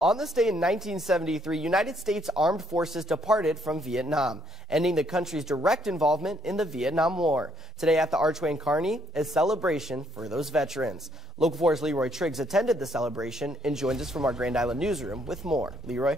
On this day in 1973, United States Armed Forces departed from Vietnam, ending the country's direct involvement in the Vietnam War. Today at the Archway in Kearney is celebration for those veterans. Local 4's Leroy Triggs attended the celebration and joined us from our Grand Island newsroom with more. Leroy?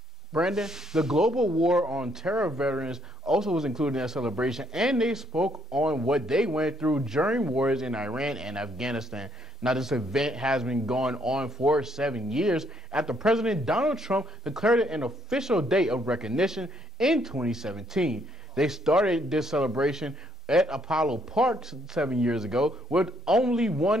Brandon, the Global War on Terror veterans also was included in that celebration, and they spoke on what they went through during wars in Iran and Afghanistan. Now, this event has been going on for seven years after President Donald Trump declared it an official day of recognition in 2017. They started this celebration at Apollo Park seven years ago with only one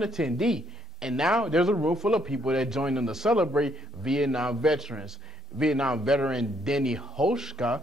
attendee. And now there's a room full of people that joined them to celebrate Vietnam veterans. Vietnam veteran Denny Hoshka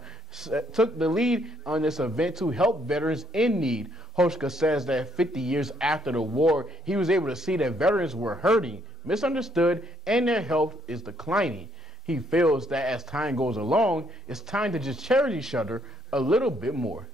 took the lead on this event to help veterans in need. Hoshka says that 50 years after the war, he was able to see that veterans were hurting, misunderstood, and their health is declining. He feels that as time goes along, it's time to just cherish each other a little bit more.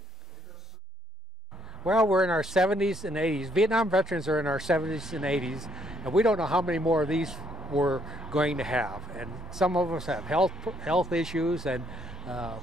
Well, we're in our 70s and 80s. Vietnam veterans are in our 70s and 80s, and we don't know how many more of these we're going to have. And some of us have health health issues, and uh,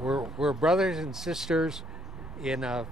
we're, we're brothers and sisters in a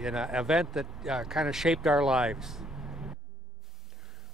in an event that uh, kind of shaped our lives.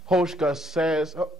Hoshka says. Oh,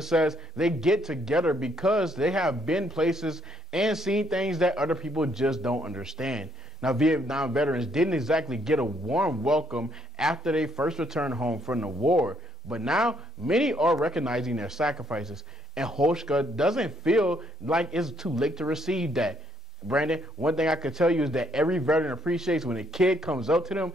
says they get together because they have been places and seen things that other people just don't understand. Now, Vietnam veterans didn't exactly get a warm welcome after they first returned home from the war, but now many are recognizing their sacrifices, and Hoshka doesn't feel like it's too late to receive that. Brandon, one thing I can tell you is that every veteran appreciates when a kid comes up to them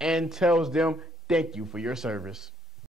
and tells them, Thank you for your service.